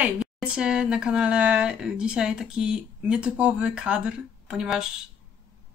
Hej, wiecie na kanale dzisiaj taki nietypowy kadr, ponieważ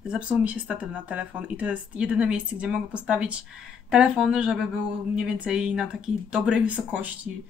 zepsuł mi się statyw na telefon i to jest jedyne miejsce, gdzie mogę postawić telefon, żeby był mniej więcej na takiej dobrej wysokości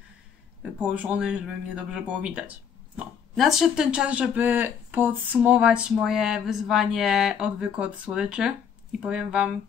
położony, żeby mnie dobrze było widać. No. Nadszedł ten czas, żeby podsumować moje wyzwanie odwyku od słodyczy i powiem Wam,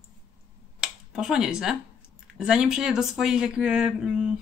poszło nieźle. Zanim przejdę do swoich jakby mm,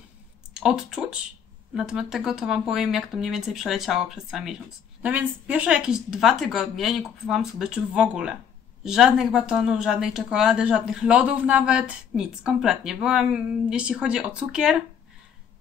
odczuć na temat tego, to Wam powiem, jak to mniej więcej przeleciało przez cały miesiąc. No więc pierwsze jakieś dwa tygodnie nie kupowałam słodyczy w ogóle. Żadnych batonów, żadnej czekolady, żadnych lodów nawet, nic, kompletnie. Byłam, jeśli chodzi o cukier,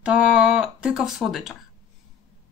to tylko w słodyczach.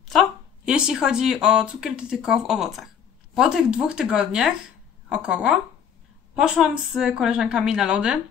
Co? Jeśli chodzi o cukier, to tylko w owocach. Po tych dwóch tygodniach, około, poszłam z koleżankami na lody,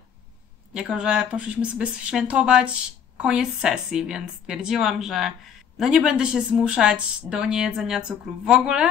jako że poszliśmy sobie świętować koniec sesji, więc stwierdziłam, że no nie będę się zmuszać do niejedzenia cukru w ogóle,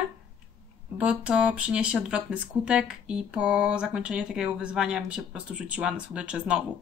bo to przyniesie odwrotny skutek i po zakończeniu takiego wyzwania bym się po prostu rzuciła na słodycze znowu.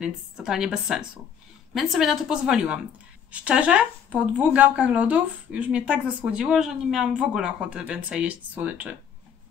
Więc totalnie bez sensu. Więc sobie na to pozwoliłam. Szczerze, po dwóch gałkach lodów już mnie tak zasłodziło, że nie miałam w ogóle ochoty więcej jeść słodyczy.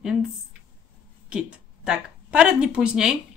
Więc kit. Tak. Parę dni później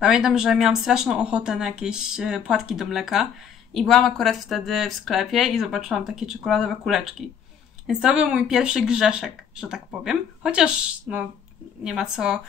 pamiętam, że miałam straszną ochotę na jakieś e, płatki do mleka i byłam akurat wtedy w sklepie i zobaczyłam takie czekoladowe kuleczki. Więc to był mój pierwszy grzeszek, że tak powiem. Chociaż, no, nie ma co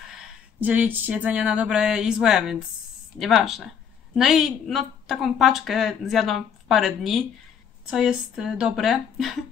dzielić jedzenia na dobre i złe, więc nieważne. No i, no, taką paczkę zjadłam w parę dni, co jest e, dobre,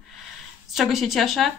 z czego się cieszę.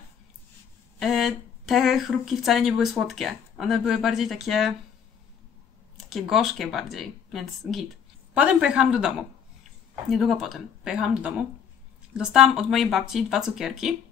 E, te chrupki wcale nie były słodkie. One były bardziej takie, takie gorzkie bardziej, więc git. Potem pojechałam do domu. Niedługo potem pojechałam do domu. Dostałam od mojej babci dwa cukierki.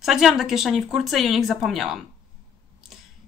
Wsadziłam do kieszeni w kurce i o nich zapomniałam.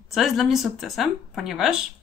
Co jest dla mnie sukcesem, ponieważ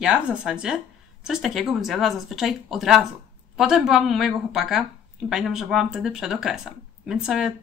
ja w zasadzie coś takiego bym zjadła zazwyczaj od razu. Potem byłam u mojego chłopaka i pamiętam, że byłam wtedy przed okresem. Więc sobie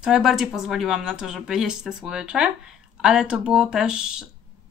trochę bardziej pozwoliłam na to, żeby jeść te słodycze, ale to było też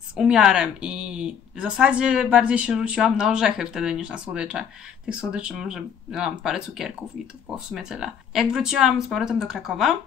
z umiarem i w zasadzie bardziej się rzuciłam na orzechy wtedy niż na słodycze. Tych słodyczy może miałam parę cukierków i to było w sumie tyle. Jak wróciłam z powrotem do Krakowa,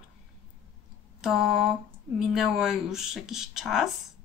to minęło już jakiś czas,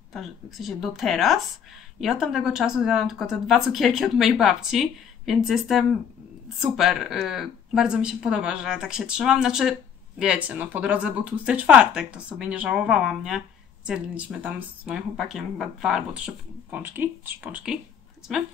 w sensie do teraz i od tamtego czasu zjadłam tylko te dwa cukierki od mojej babci, więc jestem super. Y, bardzo mi się podoba, że tak się trzymam. Znaczy, wiecie, no po drodze był tłusty czwartek, to sobie nie żałowałam, nie? Zjedliśmy tam z moim chłopakiem chyba dwa albo trzy pączki, trzy pączki, powiedzmy.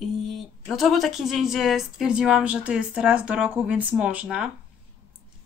I no to był taki dzień, gdzie stwierdziłam, że to jest raz do roku, więc można.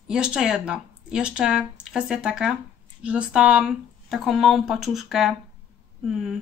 Jeszcze jedno. Jeszcze kwestia taka, że dostałam taką małą paczuszkę hmm,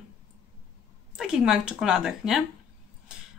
takich małych czekoladek, nie?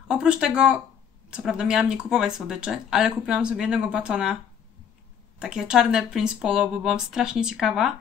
Oprócz tego, co prawda miałam nie kupować słodyczy, ale kupiłam sobie jednego batona, takie czarne Prince Polo, bo byłam strasznie ciekawa,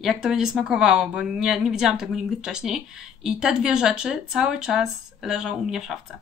jak to będzie smakowało, bo nie, nie widziałam tego nigdy wcześniej. I te dwie rzeczy cały czas leżą u mnie w szafce.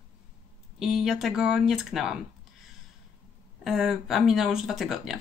I ja tego nie tknęłam. Yy, a minęło już dwa tygodnie.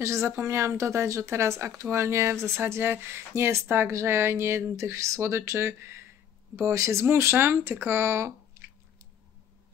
Że zapomniałam dodać, że teraz aktualnie w zasadzie nie jest tak, że nie jem tych słodyczy, bo się zmuszę, tylko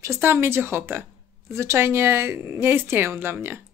przestałam mieć ochotę. Zwyczajnie nie istnieją dla mnie.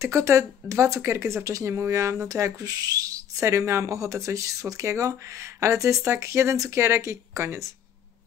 Tylko te dwa cukierki za wcześnie mówiłam, no to jak już serio miałam ochotę coś słodkiego, ale to jest tak jeden cukierek i koniec.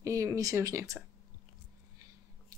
I mi się już nie chce.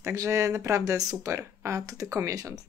Także naprawdę super, a to tylko miesiąc.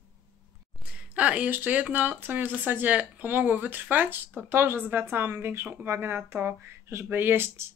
A i jeszcze jedno, co mi w zasadzie pomogło wytrwać, to to, że zwracałam większą uwagę na to, żeby jeść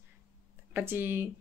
bardziej,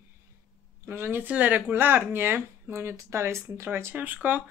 może nie tyle regularnie, bo mnie to dalej jest tym trochę ciężko,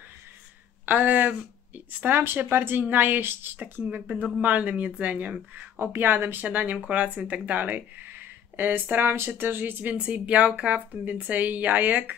ale staram się bardziej najeść takim jakby normalnym jedzeniem, obiadem, śniadaniem, kolacją i tak dalej. E, starałam się też jeść więcej białka, w tym więcej jajek,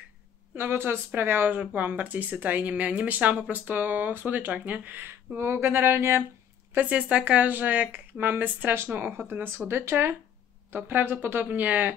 no bo to sprawiało, że byłam bardziej syta i nie, nie myślałam po prostu o słodyczach, nie? Bo generalnie kwestia jest taka, że jak mamy straszną ochotę na słodycze, to prawdopodobnie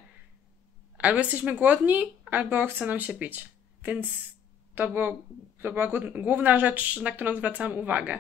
albo jesteśmy głodni, albo chce nam się pić. Więc to, było, to była główna rzecz, na którą zwracałam uwagę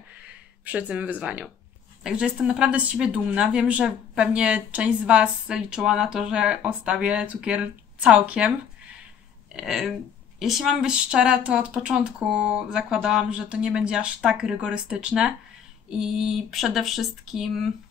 przy tym wyzwaniu. Także jestem naprawdę z siebie dumna. Wiem, że pewnie część z Was liczyła na to, że ostawię cukier całkiem. Yy, jeśli mam być szczera, to od początku zakładałam, że to nie będzie aż tak rygorystyczne i przede wszystkim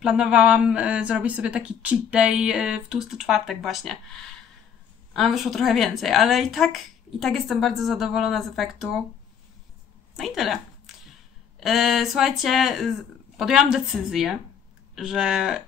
planowałam y, zrobić sobie taki cheat day y, w tłusty czwartek właśnie. A wyszło trochę więcej, ale i tak, i tak jestem bardzo zadowolona z efektu. No i tyle. Y, słuchajcie, podjęłam decyzję, że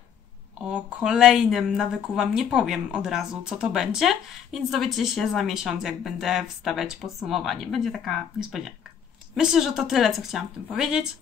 o kolejnym nawyku Wam nie powiem od razu, co to będzie, więc dowiecie się za miesiąc, jak będę wstawiać podsumowanie. Będzie taka niespodzianka. Myślę, że to tyle, co chciałam w tym powiedzieć,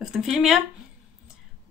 w tym filmie.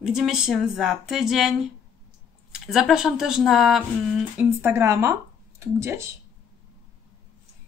Widzimy się za tydzień. Zapraszam też na mm, Instagrama, tu gdzieś.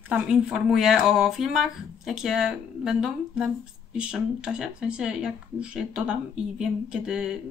Tam informuję o filmach, jakie będą w najbliższym czasie, w sensie jak już je dodam i wiem, kiedy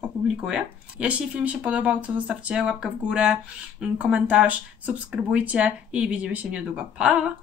opublikuję. Jeśli film się podobał, to zostawcie łapkę w górę, mm, komentarz, subskrybujcie i widzimy się niedługo. Pa!